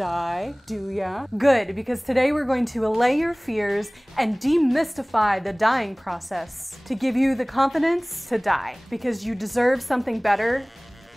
die, do ya? Good, because today we're going to allay your fears and demystify the dying process to give you the confidence to die, because you deserve something better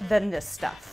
than this stuff.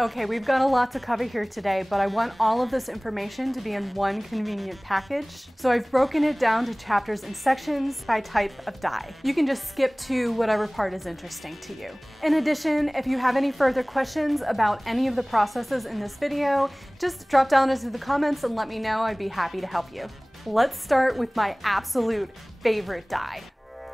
Okay, we've got a lot to cover here today, but I want all of this information to be in one convenient package. So I've broken it down to chapters and sections by type of dye. You can just skip to whatever part is interesting to you. In addition, if you have any further questions about any of the processes in this video, just drop down into the comments and let me know. I'd be happy to help you. Let's start with my absolute favorite dye,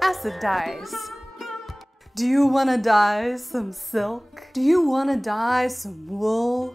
acid dyes. Do you want to dye some silk? Do you want to dye some wool?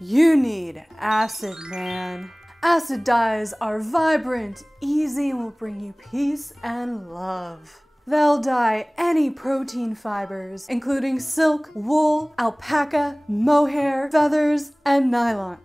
You need acid, man. Acid dyes are vibrant, easy, and will bring you peace and love. They'll dye any protein fibers, including silk, wool, alpaca, mohair, feathers, and nylon.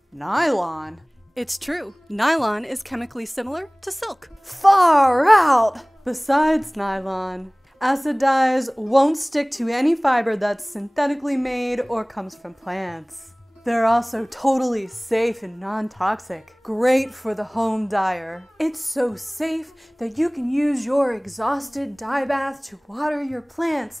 Nylon? It's true. Nylon is chemically similar to silk. Far out! Besides nylon, Acid dyes won't stick to any fiber that's synthetically made or comes from plants. They're also totally safe and non-toxic. Great for the home dyer. It's so safe that you can use your exhausted dye bath to water your plants,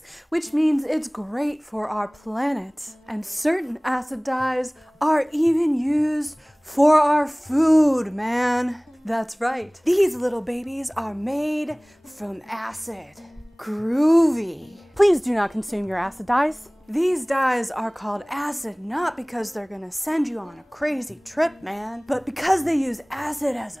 which means it's great for our planet. And certain acid dyes are even used for our food, man. That's right. These little babies are made from acid. Groovy. Please do not consume your acid dyes. These dyes are called acid not because they're gonna send you on a crazy trip, man, but because they use acid as a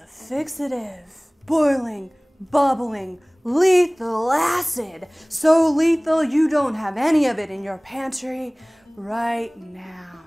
fixative. Boiling, bubbling, lethal acid. So lethal you don't have any of it in your pantry right now.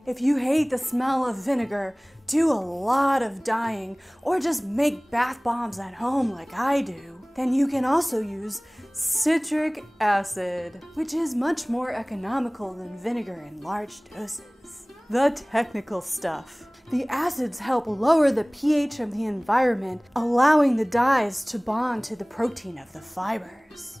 If you hate the smell of vinegar, do a lot of dyeing, or just make bath bombs at home like I do, then you can also use citric acid, which is much more economical than vinegar in large doses. The technical stuff. The acids help lower the pH of the environment, allowing the dyes to bond to the protein of the fibers.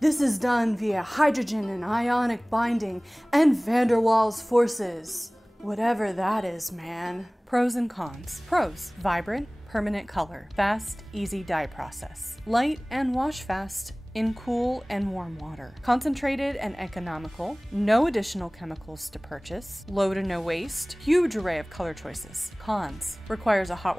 This is done via hydrogen and ionic binding and van der Waals forces. Whatever that is, man. Pros and cons. Pros, vibrant, permanent color, fast, easy dye process, light and wash fast, in cool and warm water. Concentrated and economical, no additional chemicals to purchase, low to no waste, huge array of color choices. Cons, requires a hot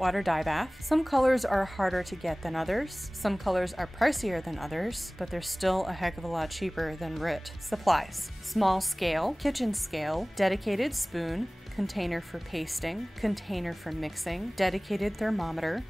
water dye bath. Some colors are harder to get than others. Some colors are pricier than others, but they're still a heck of a lot cheaper than RIT. Supplies, small scale, kitchen scale, dedicated spoon, container for pasting, container for mixing, dedicated thermometer,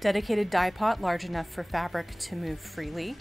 dedicated dye pot large enough for fabric to move freely,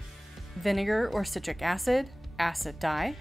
vinegar or citric acid, acid dye.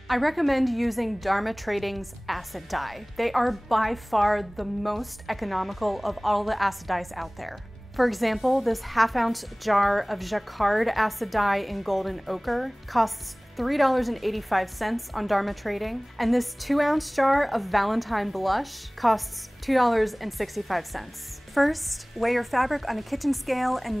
I recommend using Dharma Trading's acid dye. They are by far the most economical of all the acid dyes out there. For example, this half ounce jar of Jacquard acid dye in golden ochre costs $3.85 on Dharma Trading, and this two ounce jar of Valentine blush costs $2.65. First, weigh your fabric on a kitchen scale and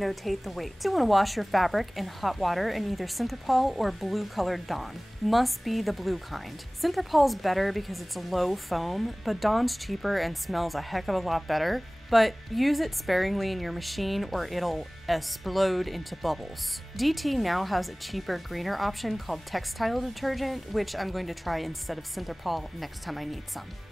notate the weight. You want to wash your fabric in hot water in either Synthrapol or blue colored Dawn. Must be the blue kind. Synthrapol's better because it's low foam, but Dawn's cheaper and smells a heck of a lot better, but use it sparingly in your machine or it'll explode into bubbles. DT now has a cheaper, greener option called textile detergent, which I'm going to try instead of Synthrapol next time I need some.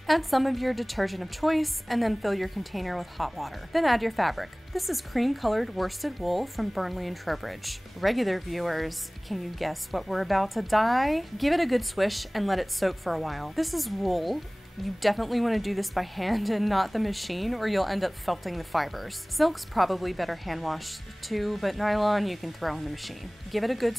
Add some of your detergent of choice and then fill your container with hot water. Then add your fabric. This is cream colored worsted wool from Burnley and Trowbridge. Regular viewers, can you guess what we're about to dye? Give it a good swish and let it soak for a while. This is wool you definitely want to do this by hand and not the machine or you'll end up felting the fibers. Silk's probably better hand washed too, but nylon you can throw in the machine. Give it a good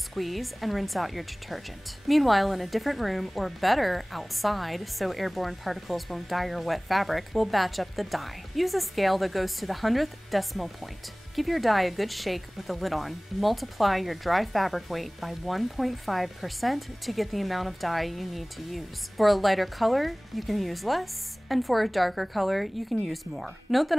squeeze and rinse out your detergent. Meanwhile, in a different room, or better, outside, so airborne particles won't dye your wet fabric, we'll batch up the dye. Use a scale that goes to the hundredth decimal point. Give your dye a good shake with the lid on. Multiply your dry fabric weight by 1.5% to get the amount of dye you need to use. For a lighter color, you can use less, and for a darker color, you can use more. Note that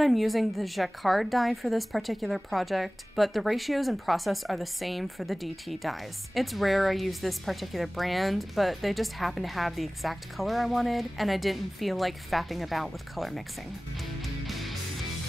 I'm using the Jacquard dye for this particular project, but the ratios and process are the same for the DT dyes. It's rare I use this particular brand, but they just happen to have the exact color I wanted, and I didn't feel like fapping about with color mixing.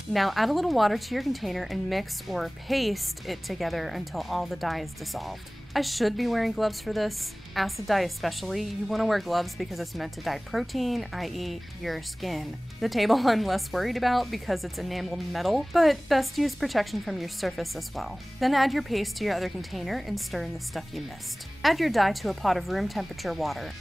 Now add a little water to your container and mix or paste it together until all the dye is dissolved. I should be wearing gloves for this. Acid dye especially, you want to wear gloves because it's meant to dye protein, i.e. your skin. The table I'm less worried about because it's enameled metal, but best use protection from your surface as well. Then add your paste to your other container and stir in the stuff you missed. Add your dye to a pot of room temperature water.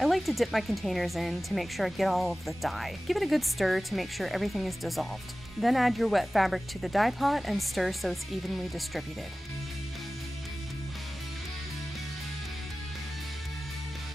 I like to dip my containers in to make sure I get all of the dye. Give it a good stir to make sure everything is dissolved. Then add your wet fabric to the dye pot and stir so it's evenly distributed.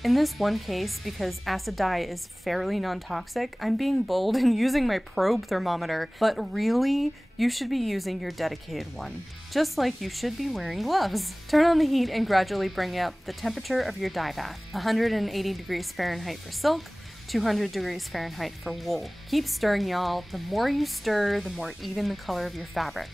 In this one case, because acid dye is fairly non-toxic, I'm being bold and using my probe thermometer, but really, you should be using your dedicated one, just like you should be wearing gloves. Turn on the heat and gradually bring up the temperature of your dye bath, 180 degrees Fahrenheit for silk, 200 degrees Fahrenheit for wool. Keep stirring y'all, the more you stir, the more even the color of your fabric.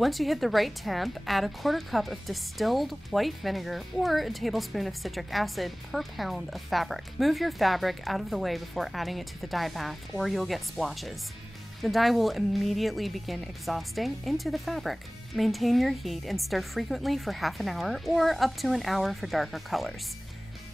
Once you hit the right temp, add a quarter cup of distilled white vinegar or a tablespoon of citric acid per pound of fabric. Move your fabric out of the way before adding it to the dye bath or you'll get splotches. The dye will immediately begin exhausting into the fabric. Maintain your heat and stir frequently for half an hour or up to an hour for darker colors,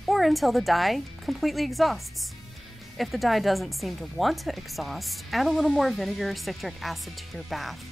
or until the dye completely exhausts. If the dye doesn't seem to want to exhaust, add a little more vinegar or citric acid to your bath.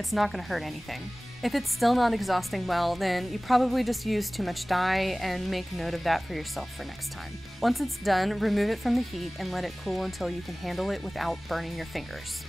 It's not going to hurt anything. If it's still not exhausting well, then you probably just used too much dye and make note of that for yourself for next time. Once it's done, remove it from the heat and let it cool until you can handle it without burning your fingers.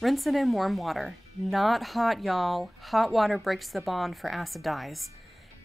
Rinse it in warm water. Not hot, y'all. Hot water breaks the bond for acid dyes.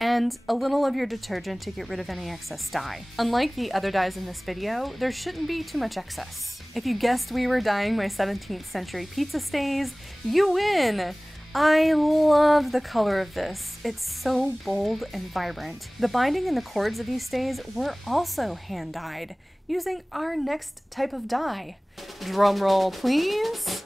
And a little of your detergent to get rid of any excess dye. Unlike the other dyes in this video, there shouldn't be too much excess. If you guessed we were dyeing my 17th century pizza stays, you win! I love the color of this. It's so bold and vibrant. The binding and the cords of these stays were also hand dyed using our next type of dye. Drum roll, please.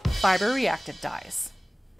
Fiber reactive dyes.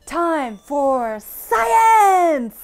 Time for science!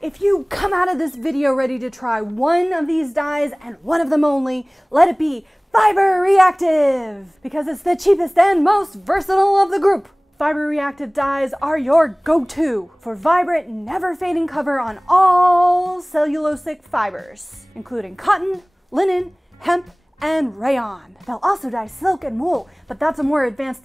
If you come out of this video ready to try one of these dyes and one of them only, let it be Fiber Reactive! Because it's the cheapest and most versatile of the group. Fiber Reactive dyes are your go-to for vibrant, never-fading cover on all cellulosic fibers, including cotton, linen, hemp, and rayon. They'll also dye silk and wool, but that's a more advanced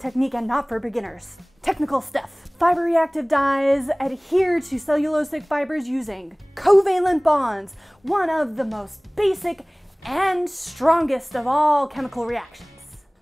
technique and not for beginners. Technical stuff. Fiber reactive dyes adhere to cellulosic fibers using covalent bonds, one of the most basic and strongest of all chemical reactions.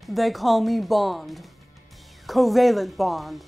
They call me Bond. Covalent bond.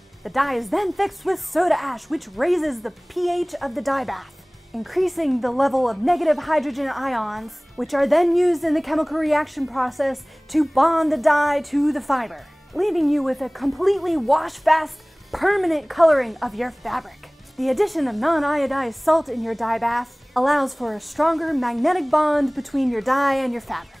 The dye is then fixed with soda ash, which raises the pH of the dye bath, increasing the level of negative hydrogen ions, which are then used in the chemical reaction process to bond the dye to the fiber, leaving you with a completely wash-fast, permanent coloring of your fabric. The addition of non-iodized salt in your dye bath allows for a stronger magnetic bond between your dye and your fabric.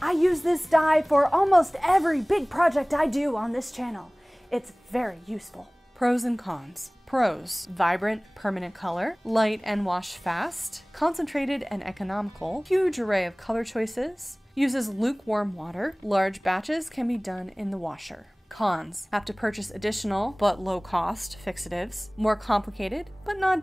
I use this dye for almost every big project I do on this channel. It's very useful. Pros and cons. Pros vibrant, permanent color, light and wash fast, concentrated and economical, huge array of color choices, uses lukewarm water, large batches can be done in the washer. Cons. Have to purchase additional but low cost fixatives, more complicated but not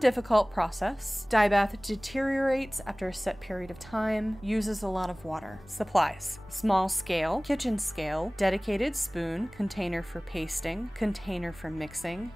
difficult process. Dye bath deteriorates after a set period of time, uses a lot of water. Supplies. Small scale, kitchen scale, dedicated spoon, container for pasting, container for mixing,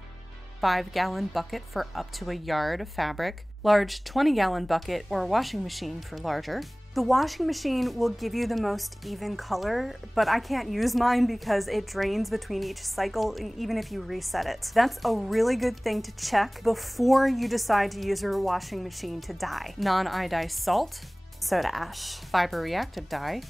5 gallon bucket for up to a yard of fabric, large 20 gallon bucket or washing machine for larger, the washing machine will give you the most even color, but I can't use mine because it drains between each cycle and even if you reset it. That's a really good thing to check before you decide to use your washing machine to dye. Non-iodized salt, soda ash. Fiber reactive dye,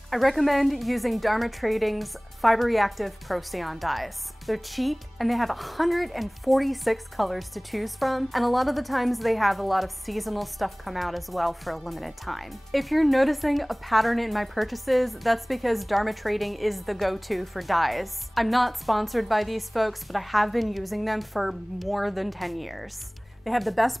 I recommend using Dharma Trading's Fiber Reactive Procion dyes. They're cheap and they have 146 colors to choose from, and a lot of the times they have a lot of seasonal stuff come out as well for a limited time. If you're noticing a pattern in my purchases, that's because Dharma Trading is the go-to for dyes. I'm not sponsored by these folks, but I have been using them for more than 10 years. They have the best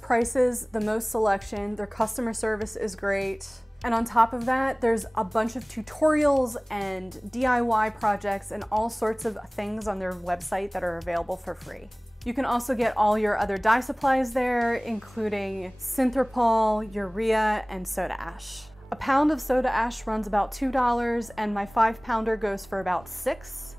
prices, the most selection, their customer service is great, and on top of that, there's a bunch of tutorials and DIY projects and all sorts of things on their website that are available for free. You can also get all your other dye supplies there, including Synthrapol, urea, and soda ash. A pound of soda ash runs about $2 and my five pounder goes for about six,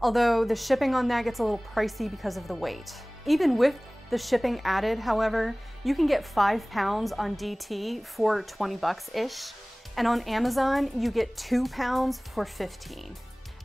although the shipping on that gets a little pricey because of the weight. Even with the shipping added, however, you can get five pounds on DT for 20 bucks-ish, and on Amazon, you get two pounds for 15.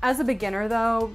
As a beginner though,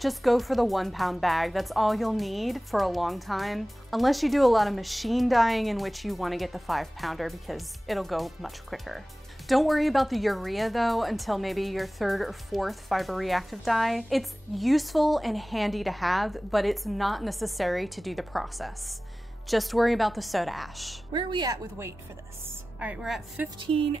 just go for the one pound bag. That's all you'll need for a long time. Unless you do a lot of machine dyeing in which you wanna get the five pounder because it'll go much quicker. Don't worry about the urea though until maybe your third or fourth fiber reactive dye. It's useful and handy to have, but it's not necessary to do the process. Just worry about the soda ash. Where are we at with weight for this? All right, we're at 15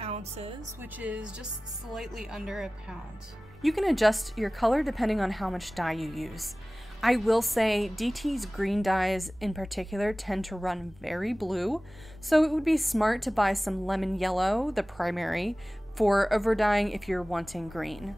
ounces, which is just slightly under a pound. You can adjust your color depending on how much dye you use. I will say DT's green dyes in particular tend to run very blue, so it would be smart to buy some lemon yellow, the primary, for overdyeing if you're wanting green.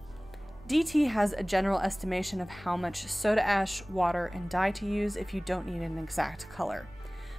DT has a general estimation of how much soda ash, water, and dye to use if you don't need an exact color.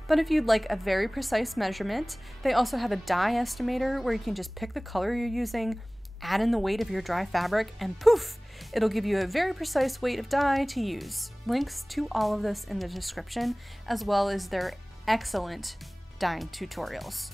But if you'd like a very precise measurement, they also have a dye estimator where you can just pick the color you're using, add in the weight of your dry fabric, and poof, it'll give you a very precise weight of dye to use. Links to all of this in the description, as well as their excellent dyeing tutorials.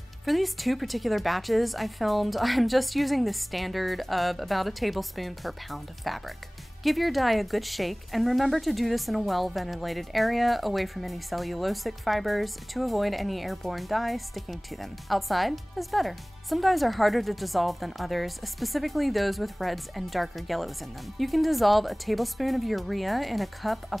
For these two particular batches I filmed, I'm just using the standard of about a tablespoon per pound of fabric. Give your dye a good shake, and remember to do this in a well-ventilated area away from any cellulosic fibers to avoid any airborne dye sticking to them. Outside is better. Some dyes are harder to dissolve than others, specifically those with reds and darker yellows in them. You can dissolve a tablespoon of urea in a cup of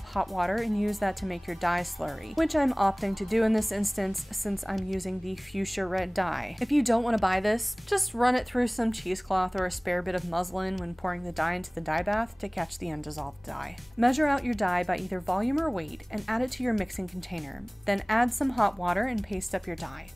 hot water and use that to make your dye slurry, which I'm opting to do in this instance since I'm using the fuchsia red dye. If you don't want to buy this, just run it through some cheesecloth or a spare bit of muslin when pouring the dye into the dye bath to catch the undissolved dye. Measure out your dye by either volume or weight and add it to your mixing container. Then add some hot water and paste up your dye.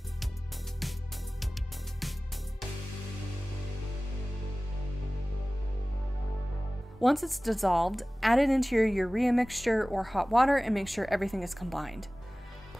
Once it's dissolved, add it into your urea mixture or hot water and make sure everything is combined.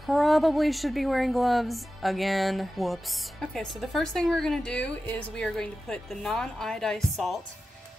Probably should be wearing gloves. Again, whoops. Okay, so the first thing we're gonna do is we are going to put the non-iodized salt,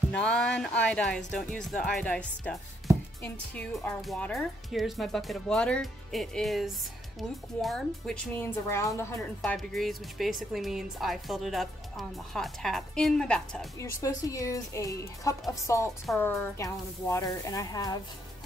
non-iodized, don't use the iodized stuff, into our water. Here's my bucket of water. It is lukewarm, which means around 105 degrees, which basically means I filled it up on the hot tap in my bathtub. You're supposed to use a cup of salt per gallon of water, and I have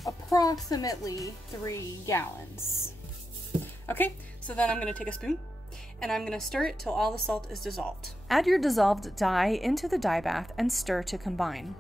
approximately three gallons. Okay, so then I'm gonna take a spoon and I'm gonna stir it till all the salt is dissolved. Add your dissolved dye into the dye bath and stir to combine.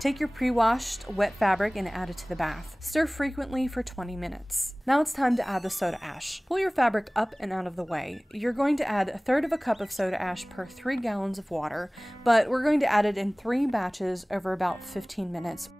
Take your pre-washed wet fabric and add it to the bath. Stir frequently for 20 minutes. Now it's time to add the soda ash. Pull your fabric up and out of the way. You're going to add a third of a cup of soda ash per 3 gallons of water, but we're going to add it in 3 batches over about 15 minutes.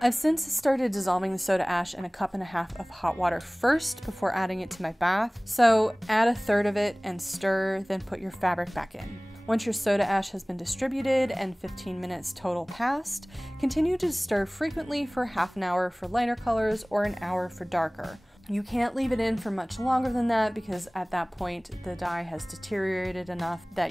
I've since started dissolving the soda ash in a cup and a half of hot water first before adding it to my bath. So add a third of it and stir, then put your fabric back in. Once your soda ash has been distributed and 15 minutes total passed, continue to stir frequently for half an hour for lighter colors or an hour for darker. You can't leave it in for much longer than that because at that point the dye has deteriorated enough that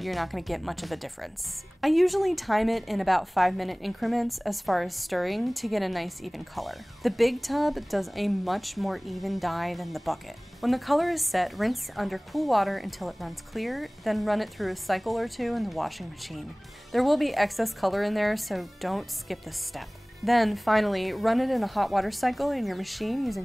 you're not going to get much of a difference. I usually time it in about 5 minute increments as far as stirring to get a nice even color. The big tub does a much more even dye than the bucket. When the color is set, rinse under cool water until it runs clear, then run it through a cycle or two in the washing machine. There will be excess color in there, so don't skip this step. Then finally, run it in a hot water cycle in your machine using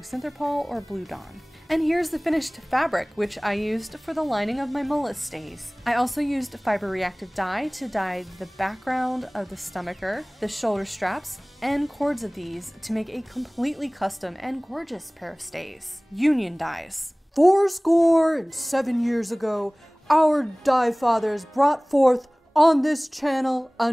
Synthrapol or Blue Dawn. And here's the finished fabric, which I used for the lining of my mullet stays. I also used fiber reactive dye to dye the background of the stomacher, the shoulder straps, and cords of these to make a completely custom and gorgeous pair of stays. Union dyes. Four score and seven years ago, our dye fathers brought forth on this channel a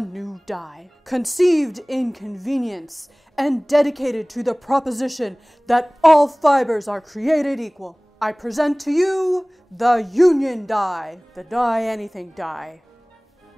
new dye, conceived in convenience and dedicated to the proposition that all fibers are created equal. I present to you the Union dye, the dye anything dye.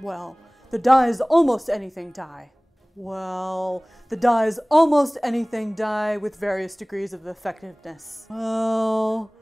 Well, the dye is almost anything dye. Well, the dye is almost anything dye with various degrees of effectiveness. Well,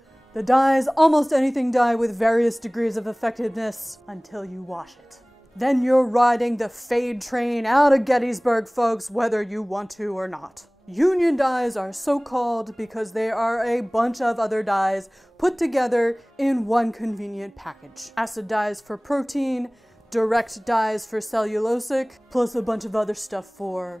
the dye is almost anything dye with various degrees of effectiveness until you wash it. Then you're riding the fade train out of Gettysburg, folks, whether you want to or not. Union dyes are so called because they are a bunch of other dyes put together in one convenient package. Acid dyes for protein, direct dyes for cellulosic, plus a bunch of other stuff for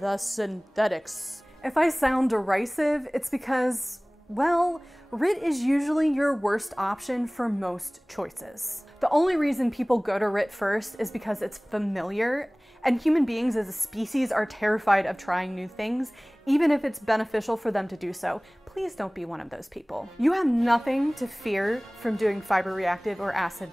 the synthetics. If I sound derisive, it's because, well, RIT is usually your worst option for most choices. The only reason people go to RIT first is because it's familiar, and human beings as a species are terrified of trying new things, even if it's beneficial for them to do so. Please don't be one of those people. You have nothing to fear from doing fiber reactive or acid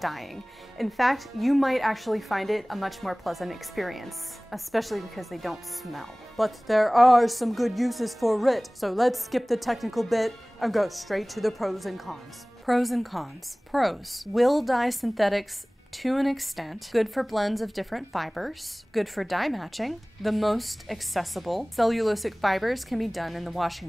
dyeing. In fact, you might actually find it a much more pleasant experience, especially because they don't smell. But there are some good uses for RIT, so let's skip the technical bit and go straight to the pros and cons. Pros and cons. Pros. Will dye synthetics to an extent, good for blends of different fibers, good for dye matching, the most accessible. Cellulosic fibers can be done in the washing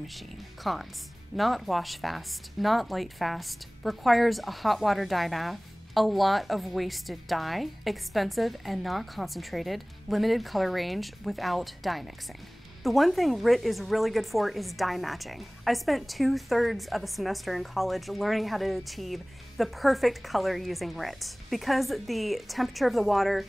machine. Cons. Not wash fast, not light fast, requires a hot water dye bath, a lot of wasted dye, expensive and not concentrated, limited color range without dye mixing. The one thing RIT is really good for is dye matching. I spent two thirds of a semester in college learning how to achieve the perfect color using RIT. Because the temperature of the water,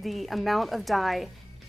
the amount of dye,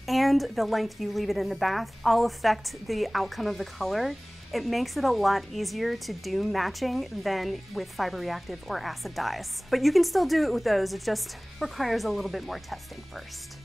and the length you leave it in the bath all affect the outcome of the color, it makes it a lot easier to do matching than with fiber reactive or acid dyes. But you can still do it with those, it just requires a little bit more testing first.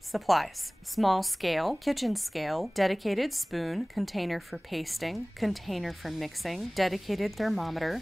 Supplies. Small scale, kitchen scale, dedicated spoon, container for pasting, container for mixing, dedicated thermometer,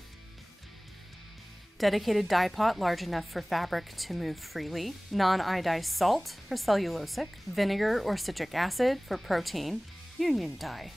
dedicated dye pot large enough for fabric to move freely, non-iodized salt for cellulosic, vinegar or citric acid for protein, union dye.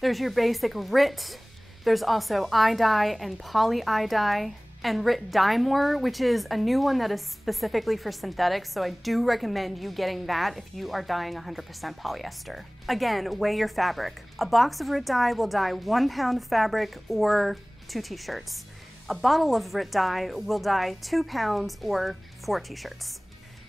There's your basic RIT, there's also iDye and poly-iDye, and RIT DyeMore, which is a new one that is specifically for synthetics, so I do recommend you getting that if you are dyeing 100% polyester. Again, weigh your fabric. A box of RIT dye will dye one pound of fabric or two t-shirts. A bottle of RIT dye will dye two pounds or four t-shirts.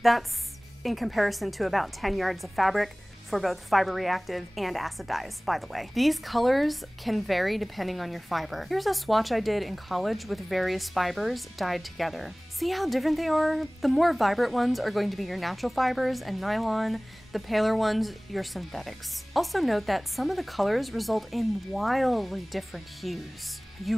That's in comparison to about 10 yards of fabric, for both fiber reactive and acid dyes, by the way. These colors can vary depending on your fiber. Here's a swatch I did in college with various fibers dyed together. See how different they are? The more vibrant ones are going to be your natural fibers and nylon, the paler ones, your synthetics. Also note that some of the colors result in wildly different hues. You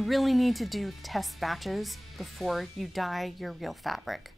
really need to do test batches before you dye your real fabric.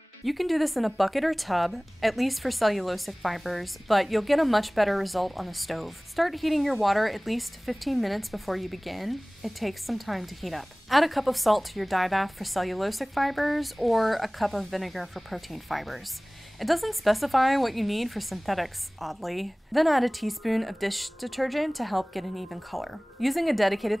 You can do this in a bucket or tub, at least for cellulosic fibers, but you'll get a much better result on the stove. Start heating your water at least 15 minutes before you begin. It takes some time to heat up. Add a cup of salt to your dye bath for cellulosic fibers or a cup of vinegar for protein fibers. It doesn't specify what you need for synthetics, oddly. Then add a teaspoon of dish detergent to help get an even color. Using a dedicated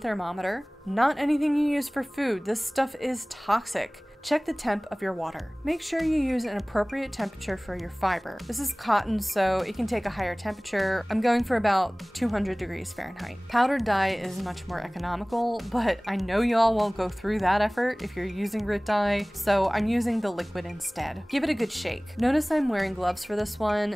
thermometer, not anything you use for food, this stuff is toxic. Check the temp of your water. Make sure you use an appropriate temperature for your fiber. This is cotton, so it can take a higher temperature. I'm going for about 200 degrees Fahrenheit. Powdered dye is much more economical, but I know y'all won't go through that effort if you're using RIT dye, so I'm using the liquid instead. Give it a good shake. Notice I'm wearing gloves for this one.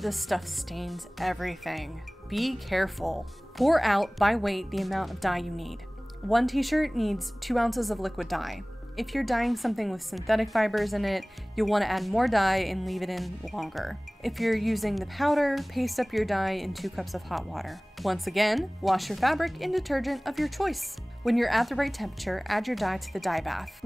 This stuff stains everything. Be careful. Pour out by weight the amount of dye you need. One t-shirt needs two ounces of liquid dye. If you're dyeing something with synthetic fibers in it, you'll want to add more dye and leave it in longer. If you're using the powder, paste up your dye in two cups of hot water. Once again, wash your fabric in detergent of your choice. When you're at the right temperature, add your dye to the dye bath.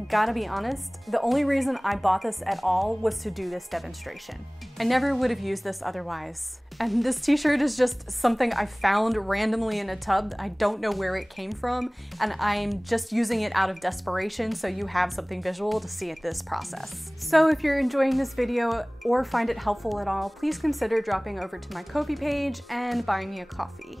Gotta be honest, the only reason I bought this at all was to do this demonstration. I never would have used this otherwise. And this t-shirt is just something I found randomly in a tub. I don't know where it came from, and I'm just using it out of desperation so you have something visual to see at this process. So if you're enjoying this video or find it helpful at all, please consider dropping over to my Ko-fi page and buying me a coffee.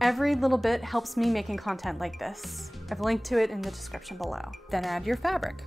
Every little bit helps me making content like this. I've linked to it in the description below. Then add your fabric.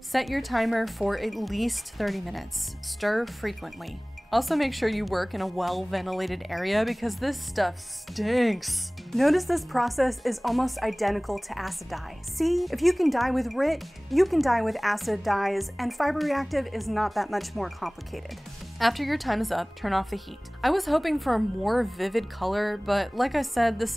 Set your timer for at least 30 minutes. Stir frequently. Also make sure you work in a well-ventilated area because this stuff stinks. Notice this process is almost identical to acid dye. See, if you can dye with RIT, you can dye with acid dyes, and fiber reactive is not that much more complicated. After your time is up, turn off the heat. I was hoping for a more vivid color, but like I said, this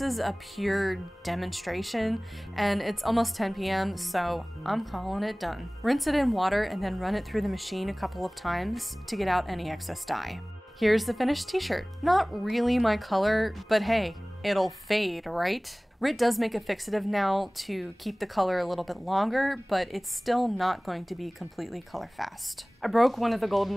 is a pure demonstration, and it's almost 10 p.m., so I'm calling it done. Rinse it in water and then run it through the machine a couple of times to get out any excess dye. Here's the finished t-shirt. Not really my color, but hey, it'll fade, right? RIT does make a fixative now to keep the color a little bit longer, but it's still not going to be completely color fast. I broke one of the golden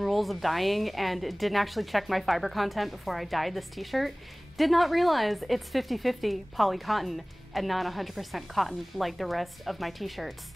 rules of dyeing and didn't actually check my fiber content before I dyed this t-shirt. Did not realize it's 50-50 poly cotton and not 100% cotton like the rest of my t-shirts.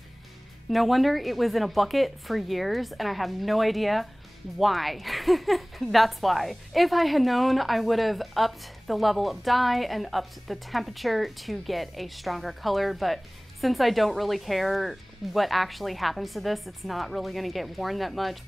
No wonder it was in a bucket for years and I have no idea why. That's why. If I had known, I would have upped the level of dye and upped the temperature to get a stronger color, but since I don't really care what actually happens to this, it's not really gonna get worn that much.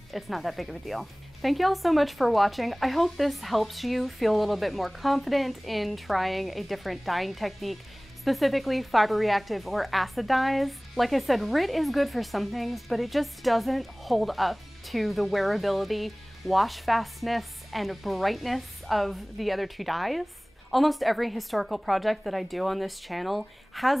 It's not that big of a deal. Thank you all so much for watching. I hope this helps you feel a little bit more confident in trying a different dyeing technique specifically fiber reactive or acid dyes. Like I said, RIT is good for some things, but it just doesn't hold up to the wearability, wash fastness, and brightness of the other two dyes. Almost every historical project that I do on this channel has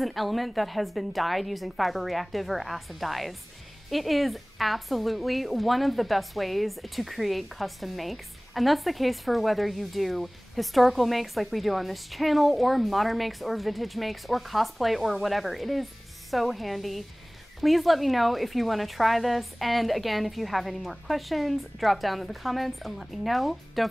an element that has been dyed using fiber reactive or acid dyes. It is absolutely one of the best ways to create custom makes, and that's the case for whether you do historical makes like we do on this channel, or modern makes, or vintage makes, or cosplay, or whatever. It is so handy Please let me know if you want to try this, and again, if you have any more questions, drop down in the comments and let me know. Don't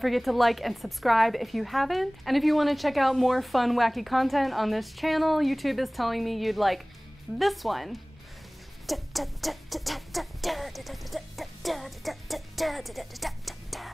forget to like and subscribe if you haven't, and if you want to check out more fun, wacky content on this channel, YouTube is telling me you'd like this one.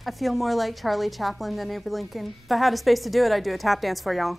I feel more like Charlie Chaplin than Abe Lincoln. If I had a space to do it, I'd do a tap dance for y'all.